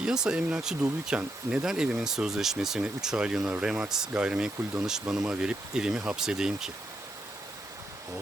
Piyasa emlakçı doluyken neden evimin sözleşmesini 3 aylığına Remax gayrimenkul danışmanıma verip evimi hapsedeyim ki?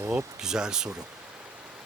Hop güzel soru.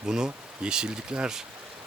Bunu Yeşillikler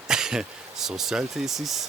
sosyal tesis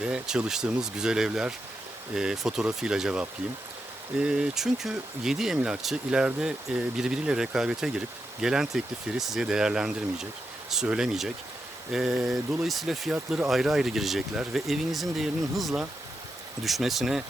ve çalıştığımız güzel evler e, fotoğrafıyla cevaplayayım. E, çünkü 7 emlakçı ileride e, birbiriyle rekabete girip gelen teklifleri size değerlendirmeyecek, söylemeyecek. E, dolayısıyla fiyatları ayrı ayrı girecekler ve evinizin değerinin hızla düşmesine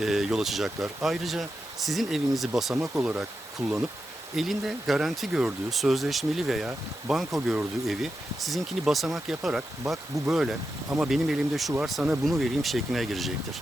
e, yol açacaklar. Ayrıca sizin evinizi basamak olarak kullanıp elinde garanti gördüğü, sözleşmeli veya banko gördüğü evi sizinkini basamak yaparak bak bu böyle ama benim elimde şu var sana bunu vereyim şekline girecektir.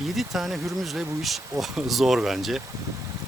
7 tane hürmüzle bu iş o, zor bence.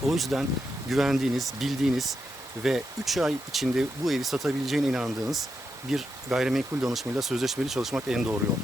O yüzden güvendiğiniz, bildiğiniz ve 3 ay içinde bu evi satabileceğine inandığınız bir gayrimenkul danışmayla sözleşmeli çalışmak en doğru yol.